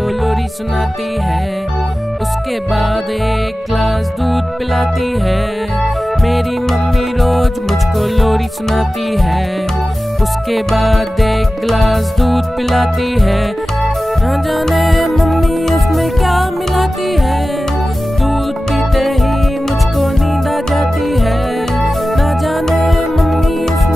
लोरी सुनाती है। उसके बाद एक ग्लास दूध पिलाती है। मेरी मम्मी रोज मुझको लोरी सुनाती है। उसके बाद एक ग्लास दूध पिलाती है।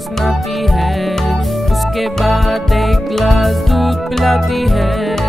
सुनाती है उसके बाद एक गिलास दूध पिलाती है।